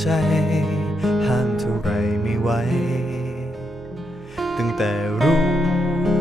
ใจ ห้ามเท่าไรไม่ไหว ตั้งแต่รู้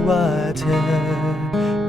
ว่าเธอ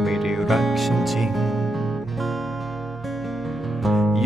ไม่ได้รักฉันจริง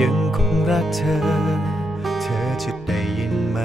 ยังคงรักเธอ เธอจะได้ยินไหม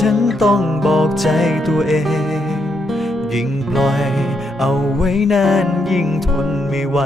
ฉันต้องบอกใจตัวเอง ยิ่งปล่อยเอาไว้นานยิ่งทนไม่ไหว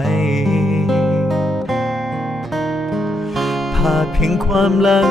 ภาพเพียงความหลัง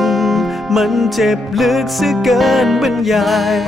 มันเจ็บลึกซึ้งเกินบรรยาย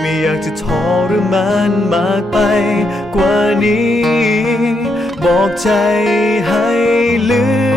ไม่อยากจะทรมานมากไปกว่านี้ บอกใจให้ลืม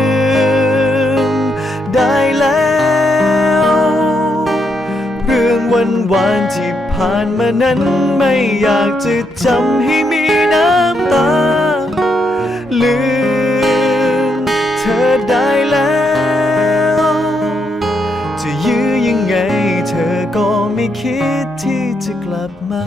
วันวานที่ผ่านมานั้น ไม่อยากจะจำให้มีน้ำตา ลืมเธอได้แล้ว จะยื้อยังไงเธอก็ไม่คิดที่จะกลับมา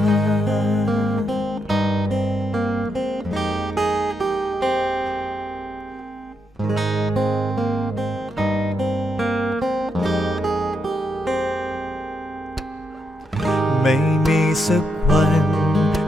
ไม่มีสักวัน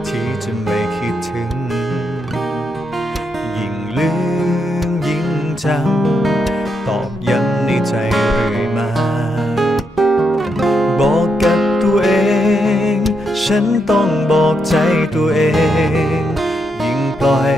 ที่จะไม่คิดถึง ยิ่งลืมยิ่งจำตอกย้ำในใจเรื่อยมา บอกกับตัวเอง ฉันต้องบอกใจตัวเอง ยิ่งปล่อย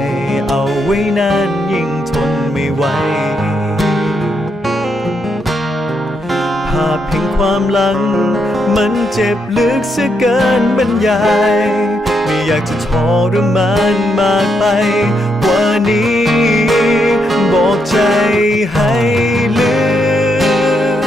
เอาไว้นานยิ่งทนไม่ไหว พเพียงความหลัง มันเจ็บลึกเสียเกินบรรยาย ไม่อยากจะทรมานมากไปกว่านี้ บอกใจให้ลืม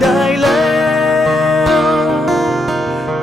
ได้แล้ว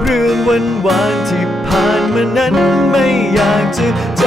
เรื่องวันวานที่ผ่านมานั้นไม่อยากจะ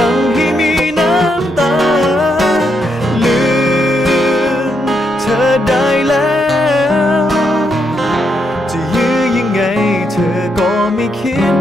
ก็ไ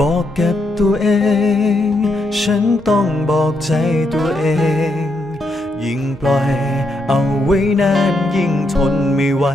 บอกกับตัวเอง ฉันต้องบอกใจตัวเอง ยิ่งปล่อยเอาไว้นานยิ่งทนไม่ไหว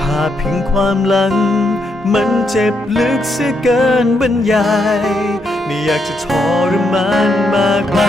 ภาพพียงความหลัง มันเจ็บลึกเสียเกินบรรยาย ไม่อยากจะทรมานมากไป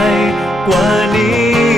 กว่านี้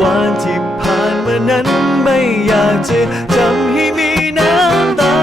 รื่องวันวานที่ผ่านมานั้นไม่อยากจะจำให้มีน้ำตา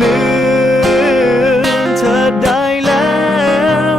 ลืมเธอได้แล้ว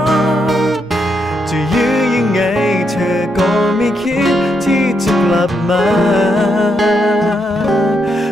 จะยื้อยังไงเธอก็ไม่คิดที่จะกลับมา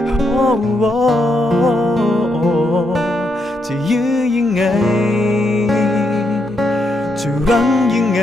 โอ้โอ้โอ้จะยื้อยังไง จะรั้งยังไง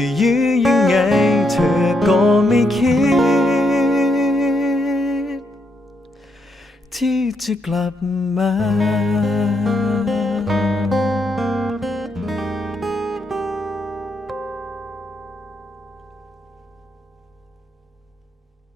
จะยื้อยังไง เธอก็ไม่คิด ที่จะกลับมา